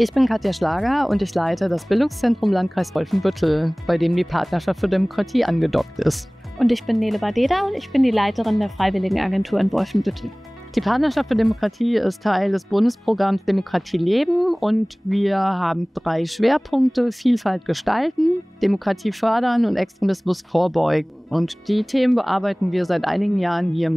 Ich bin Katja Schlager und ich leite das Bildungszentrum Landkreis Wolfenbüttel, bei dem die Partnerschaft für Demokratie angedockt ist. Und ich bin Nele Badeda und ich bin die Leiterin der Freiwilligenagentur in Wolfenbüttel. Die Partnerschaft für Demokratie ist Teil des Bundesprogramms Demokratie leben und wir haben drei Schwerpunkte: Vielfalt gestalten, Demokratie fördern und Extremismus vorbeugen. Und die Themen bearbeiten wir seit einigen Jahren hier im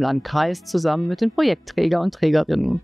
Landkreis zusammen mit den Projektträger und Trägerinnen.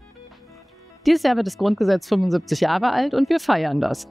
Dieses Jahr wird das Grundgesetz 75 Jahre alt und wir feiern das.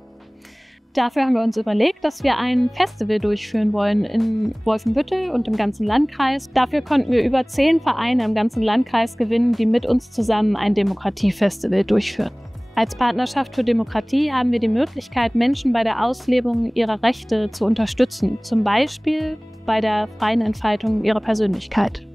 Dafür haben wir uns überlegt, dass wir ein Festival durchführen wollen in Wolfenbüttel und im ganzen Landkreis. Dafür konnten wir über zehn Vereine im ganzen Landkreis gewinnen, die mit uns zusammen ein Demokratiefestival durchführen. Als Partnerschaft für Demokratie haben wir die Möglichkeit, Menschen bei der Auslebung ihrer Rechte zu unterstützen, zum Beispiel bei der freien Entfaltung ihrer Persönlichkeit.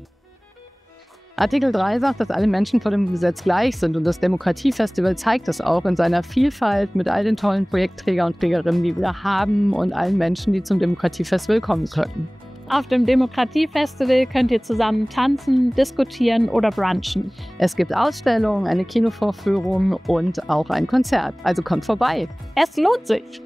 Artikel 3 sagt, dass alle Menschen vor dem Gesetz gleich sind und das Demokratiefestival zeigt es auch in seiner Vielfalt mit all den tollen Projektträger und Trägerinnen, die wir haben und allen Menschen, die zum Demokratiefestival kommen können. Auf dem Demokratiefestival könnt ihr zusammen tanzen, diskutieren oder brunchen. Es gibt Ausstellungen, eine Kinovorführung und auch ein Konzert. Also kommt vorbei. Es lohnt sich.